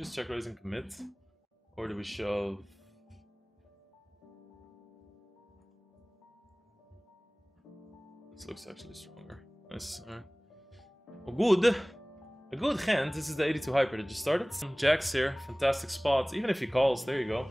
just check raise and commit? Or do we shove? This looks actually stronger. Nice. Alright. Well, good. A good hand. This is the 82 hyper that just started. Jack's here. Fantastic spots. Even if he calls, there you go.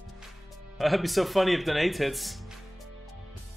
That'd be so funny if the 8 hits.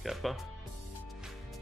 Kappa.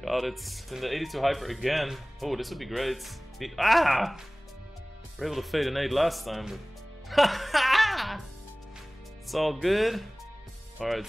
Got it. In the 82 hyper again. Oh, this would be great. The, ah! We are able to fade an 8 last time, but... it's all good. Alright.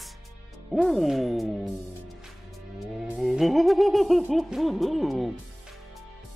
Ooh. Ooh.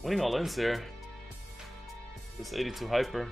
Winning all ins here. This 82 hyper.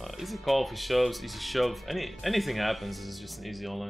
Uh, easy call if he shoves, easy shove. Any anything happens, this is just an easy all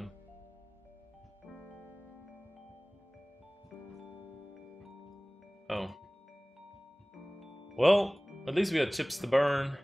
Well, at least we had chips to burn.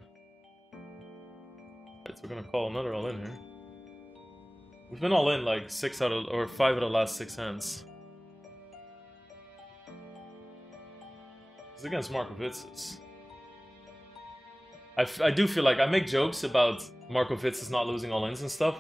Right, so we're gonna call another all in here. We've been all in like six out of or five of the last six hands. It's against Markovits's. I, I do feel like I make jokes about Markovits not losing all ins and stuff.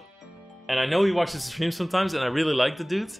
And I know he watches the stream sometimes and I really like the dude.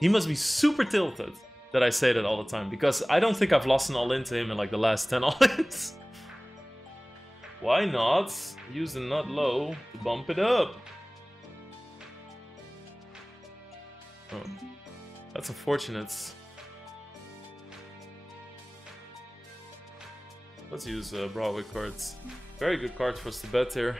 He must be super tilted that I say that all the time because I don't think I've lost an all in to him in like the last 10 all ins. Why not use the nut low to bump it up? Oh, that's unfortunate. Let's use uh, Broadway cards. Very good card for us to bet here.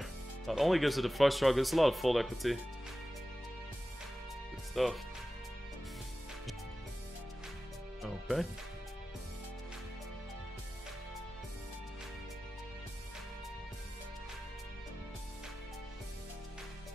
Not only gives it a flush draw, gives a lot of fold equity. Good stuff. Okay.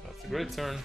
That's a great turn.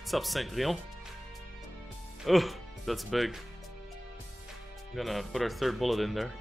What's up, Saint Leon? Oh, that's big. I'm gonna put our third bullet in there.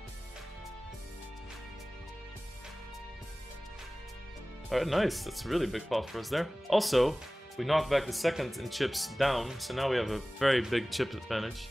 Alright, nice. That's a really big pot for us there. Also, we knocked back the second in chips down, so now we have a very big chip advantage.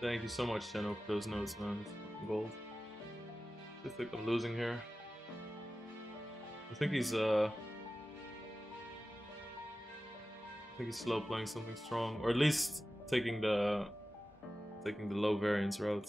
Thank you so much, Cheno, for those notes, man. Gold. I think I'm losing here. I think he's uh I think he's slow playing something strong. Or at least taking the taking the low variance route.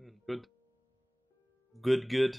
Hmm, good. Good good.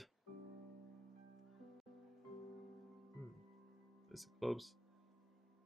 clubs.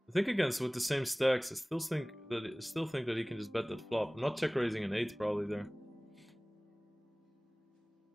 I think against with the same stacks, I still think that I still think that he can just bet that flop. I'm not check raising an eight probably there.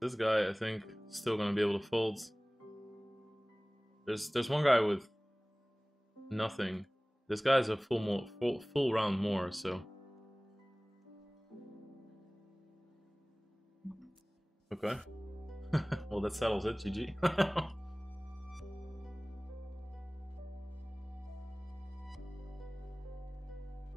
This guy, I think, still gonna be able to fold. There's there's one guy with nothing. This guy's a full more full full round more, so. Okay. well, that settles it. GG.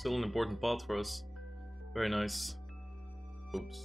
Still an important pot for us. Very nice. Oops.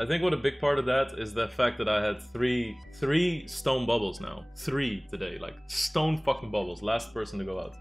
I think what a big part of that is the fact that I had three three stone bubbles now. Three today. Like stone fucking bubbles. Last person to go out.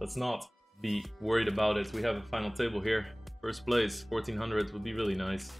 Let's not be worried about it. We have a final table here. First place, 1400 would be really nice.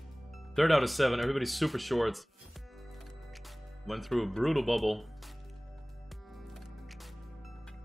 Third out of seven. Everybody's super short. Went through a brutal bubble.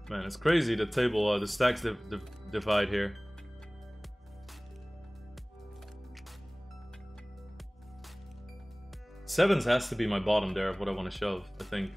Man, it's crazy the table, uh, the stacks div div divide here. Sevens has to be my bottom there of what I want to shove, I think.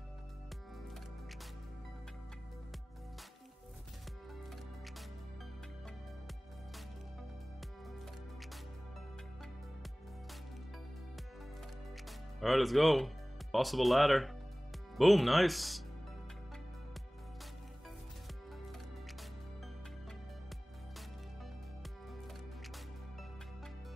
Alright, let's go. Possible ladder. Boom, nice.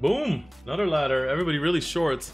Boom! Another ladder. Everybody really short.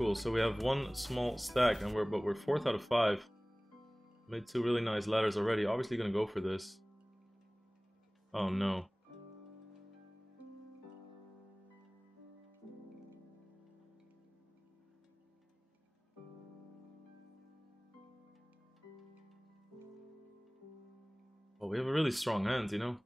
Cool. So we have one small stack, and we're but we're fourth out of five. Made two really nice ladders already. Obviously gonna go for this. Oh no. Oh, we have a really strong hand, you know?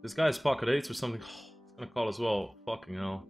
This guy's pocket eights or something. Oh, it's gonna call as well. Fucking hell.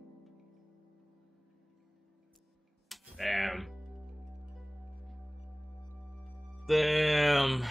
Damn.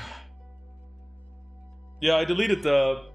Yeah, I deleted the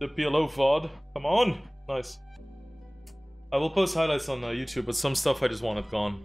the PLO VOD. Come on. Nice. I will post highlights on uh, YouTube, but some stuff I just wanted gone.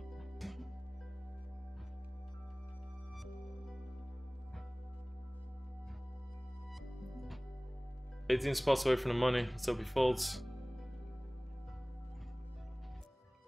18 spots away from the money. Let's hope he folds.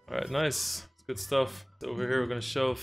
Alright, nice. It's good stuff. Over here we're gonna shove.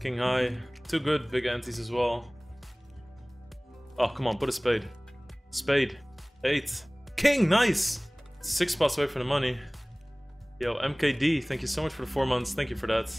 King high. Two good big antes as well. Oh, come on, put a spade. Spade. Eight. King, nice! Six spots away from the money. Yo, MKD, thank you so much for the four months. Thank you for that.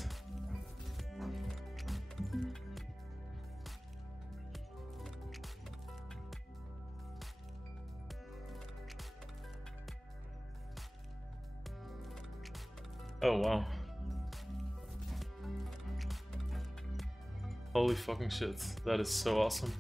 Holy fucking shit. That is so awesome.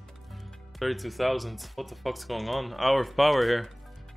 32,000. What the fuck's going on? Hour of power here.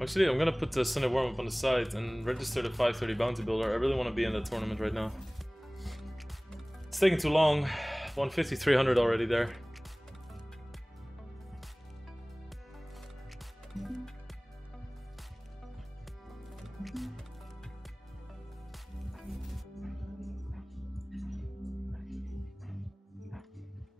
Actually, I'm gonna put the Sunday warm-up on the side and register the 530 bounty builder. I really want to be in that tournament right now. It's taking too long. 150, 300 already there.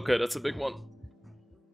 Okay, that's a big one.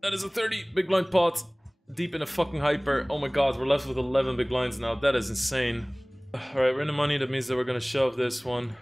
That is a 30 big blind pot. Deep in a fucking hyper. Oh my god, we're left with 11 big blinds now. That is insane. Alright, we're in the money. That means that we're gonna shove this one.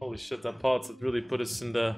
Holy shit, that pot really put us in the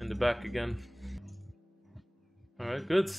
in the back again. Alright, good.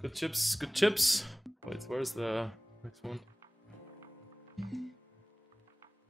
Good chips, good chips. Wait, where's the next one?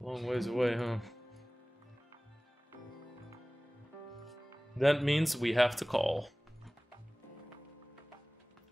Long ways away, huh? That means we have to call.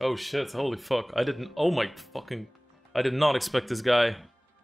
Oh shit, holy fuck. I didn't- oh my fucking- I did not expect this guy.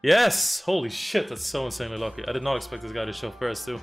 Yes! Holy shit, that's so insanely lucky. I did not expect this guy to shove pairs too.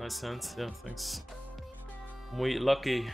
Nice hand, yeah, thanks. Muy lucky.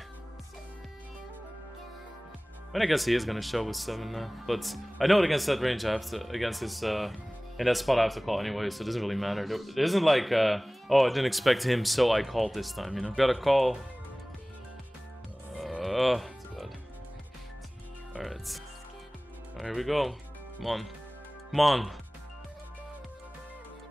I mean, I guess he is gonna show with 7 now. But I know it against that range I have to- against his, uh, in that spot I have to call anyway, so it doesn't really matter. There isn't like, uh, oh, I didn't expect him, so I called this time, you know? Got a call. Uh, bad. Alright. Here we go. Come on. Come on.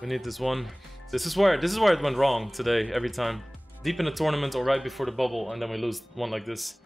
We need this one. This is where this is where it went wrong today every time. Deep in the tournament or right before the bubble and then we lose one like this.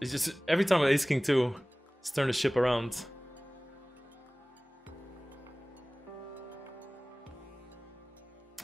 It's just every time with Ace King 2, it's turn the ship around.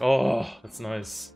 Oh, that's nice.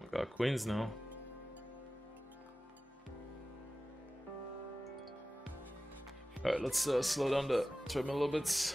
We got queens now. Alright, let's uh, slow down the treadmill a little bit.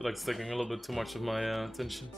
Like it's taking a little bit too much of my uh, attention.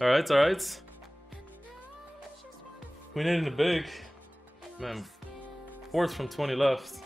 Alright, alright. 8 in the big. Man, fourth from 20 left.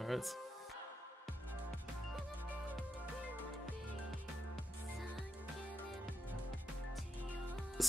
Alright.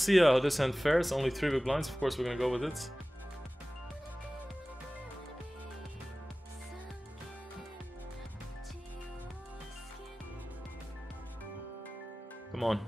See how this hand fares. Only three big blinds. Of course, we're gonna go with it. Come on.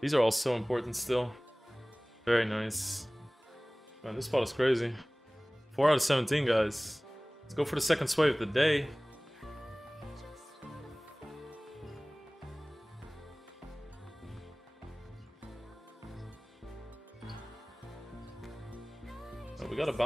These are all so important still. Very nice. Man, this spot is crazy. 4 out of 17, guys. Let's go for the second sway of the day.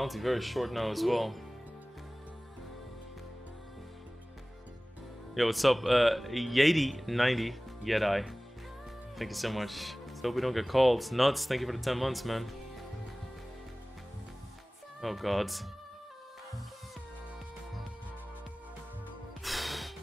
Bounty very short now as well. Yo, what's up? Uh, Yeti90 Yeti. Thank you so much. Let's hope we don't get called. Nuts, thank you for the 10 months, man. Oh god.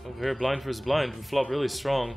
Over here, blind versus blind. We flop really strong.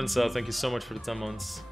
Yo, Tensa, thank you so much for the 10 months.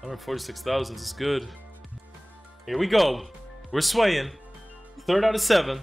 146,000 is good. Here we go. We're swaying. Third out of seven.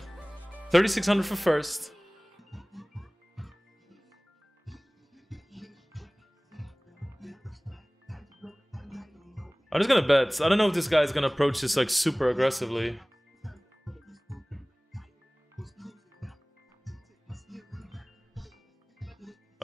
3,600 for first. I'm just gonna bet. I don't know if this guy's gonna approach this like super aggressively.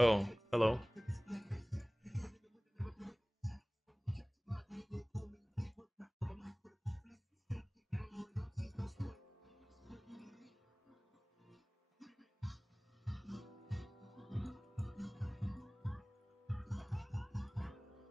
Oh, hello.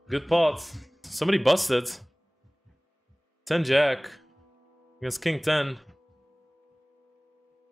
Good pot. Somebody busted. 10 jack. Against king 10.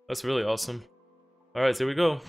That's really awesome. Alright, here we go.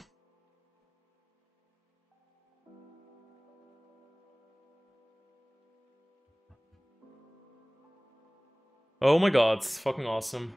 Oh my god, it's fucking awesome.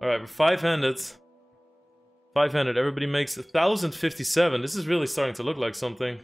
Alright, we're five-handed. Five-handed, everybody makes 1,057. This is really starting to look like something.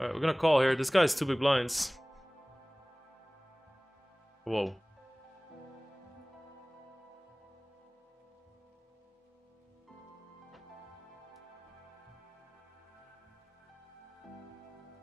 Alright, we're gonna call here. This guy's two big blinds. Whoa.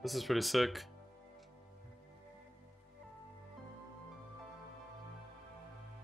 This is pretty sick.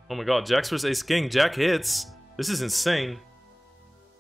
Oh my god, Jack's versus Ace King. Jack hits. This is insane.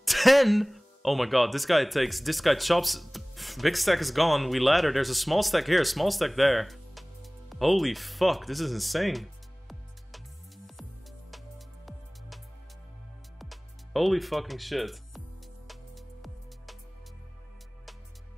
10! Oh my god, this guy takes... This guy chops Big stack is gone. We ladder. There's a small stack here, small stack there. Holy fuck, this is insane. Holy fucking shit.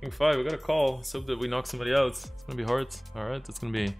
King 5, we got a call. Let's hope that we knock somebody out. It's gonna be hard. Alright, it's gonna be...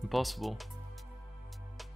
Impossible.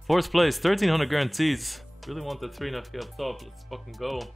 Fourth place, 1300 guarantees. Really want the 3 and FK up top. Let's fucking go.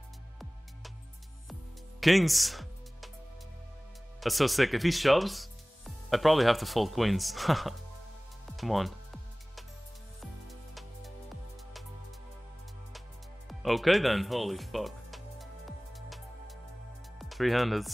Kings. That's so sick. If he shoves, I probably have to fold queens. Come on. Okay then, holy fuck. Three-handed.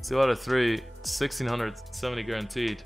Two out of three, 1670 guaranteed.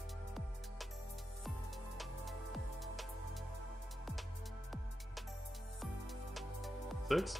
Six?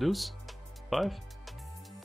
Deuce? Five?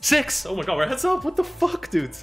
Six! Oh my god, we're heads up! What the fuck, dude?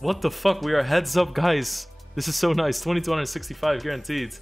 What the fuck? We are heads up, guys. This is so nice. 2265 guaranteed.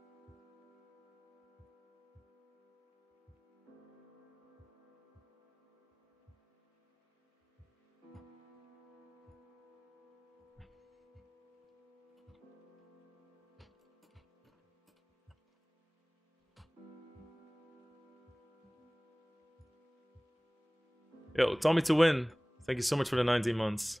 Yo, tell me to win. Thank you so much for the 19 months.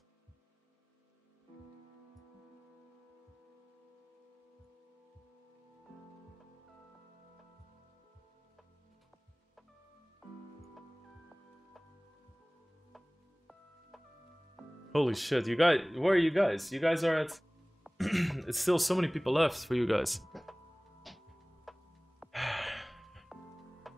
Holy shit, you guys, where are you guys? You guys are at... it's still so many people left for you guys.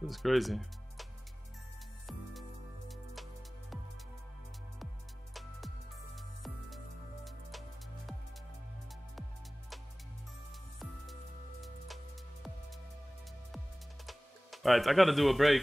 This is crazy. Alright, I gotta do a break.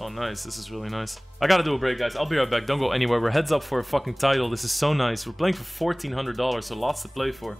Oh, nice. This is really nice. I gotta do a break, guys. I'll be right back. Don't go anywhere. We're heads up for a fucking title. This is so nice. We're playing for $1,400, so lots to play for.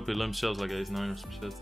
Hope he limp shells like ace 9 or some shit.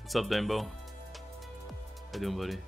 What's up, Dambo? How you doing, buddy?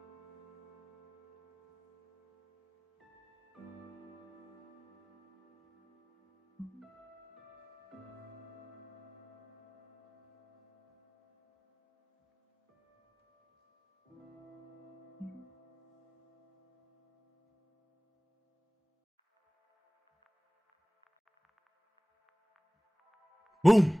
Boom!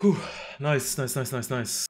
Whew. Nice, nice, nice, nice, nice.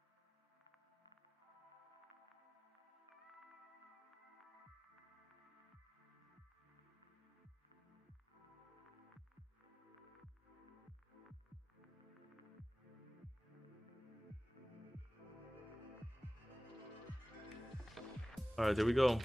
Alright, there we go.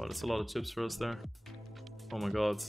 Wow, that's a lot of chips for us there. Oh my god.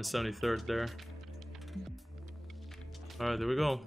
Seventy third there. Alright, there we go.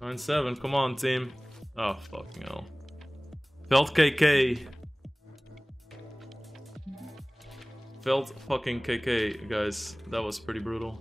9-7, come on team. Oh fucking hell. Felt KK. Felt fucking KK, guys. That was pretty brutal.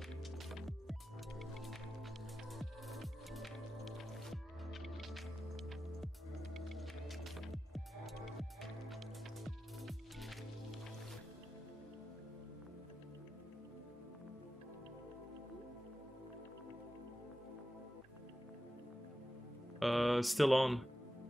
Uh, still on.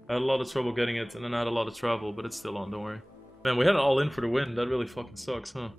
I had a lot of trouble getting it, and then I had a lot of travel, but it's still on, don't worry. Man, we had it all in for the win. That really fucking sucks, huh?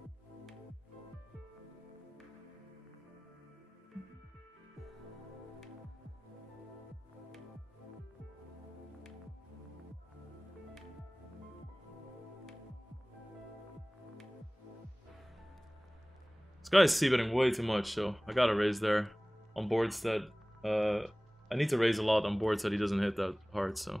This guy's c-betting way too much, so I gotta raise there on boards that... Uh, I need to raise a lot on boards that he doesn't hit that hard, so...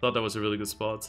Thought that was a really good spot.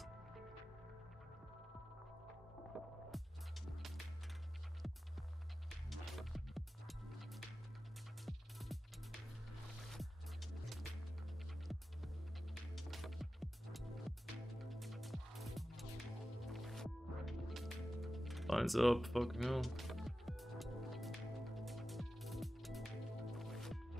Lines up, fucking hell.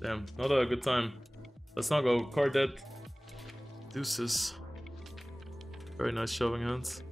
Damn, not a good time. Let's not go. Card dead. Deuces. Very nice shoving hands.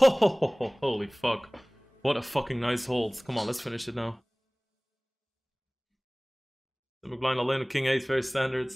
Oh, holy fuck. What a fucking nice hold. Come on, let's finish it now. The all in with King 8, very standard.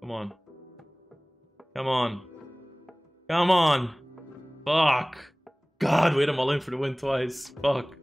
Come on. Come on. Come on. Fuck. God, we had him all in for the win twice. Fuck.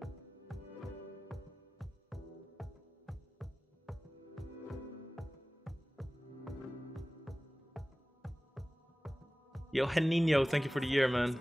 Yo, Henino, thank you for the year, man.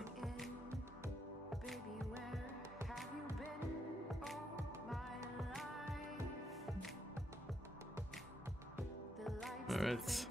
Alright.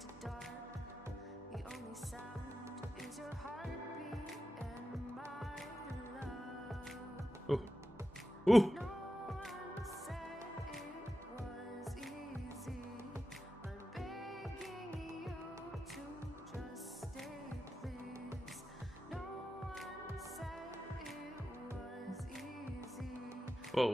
Ooh.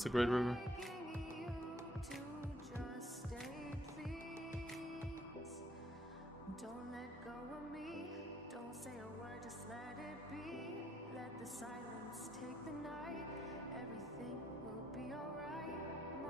That's a great river.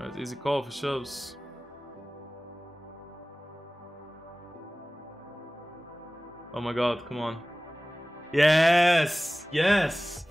Alright, easy call for shoves. Oh my god, come on. Yes! Yes!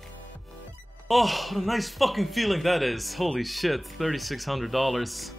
Oh, what a nice fucking feeling that is. Holy shit, $3,600.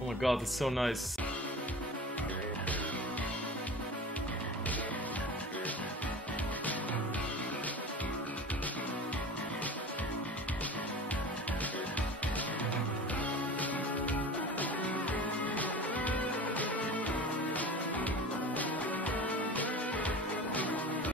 Oh my god, that's so nice.